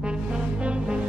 Thank you.